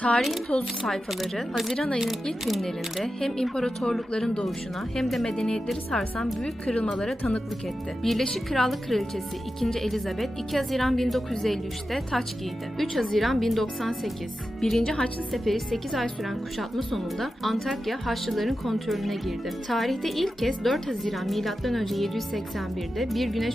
Tarihin tozlu sayfaları Haziran ayının ilk günlerinde hem imparatorlukların doğuşuna hem de medeniyetleri sarsan büyük kırılmalara tanıklık etti. Birleşik Krallık Kraliçesi 2. Elizabeth 2 Haziran 1953'te taç giydi. 3 Haziran 1098 1. Haçlı Seferi 8 ay süren kuşatma sonunda Antakya Haçlıların kontrolüne girdi. Tarihte ilk kez 4 Haziran M.Ö. 781'de bir güneş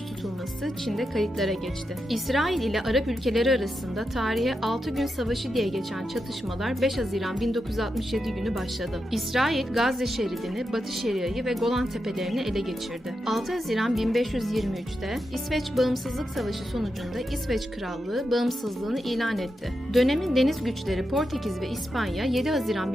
tutulması Çin'de kayıtlara geçti. İsrail ile Arap ülkeleri arasında tarihe 6 gün savaşı diye geçen çatışmalar 5 Haziran 1967 günü başladı. İsrail Gazze şeridini, Batı Şeria'yı ve Golan Tepelerini ele geçirdi. 6 Haziran 1523'te İsveç Bağımsızlık Savaşı sonucunda İsveç Krallığı bağımsızlığını ilan etti. Dönemin deniz güçleri Portekiz ve İspanya 7 Haziran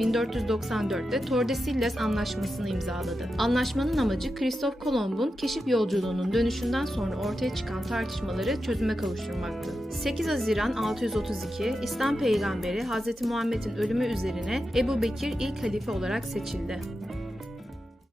1494'te Tordesillas Anlaşması'nı imzaladı. Anlaşmanın amacı Kristof Kolomb'un keşif yolculuğunun dönüşünden sonra ortaya çıkan tartışmaları çözüme kavuşturmaktı. 8 Haziran 632 İslam peygamberi Hz. Muhammed'in ölümü üzerine Ebu Bekir ilk halife olarak seçildi.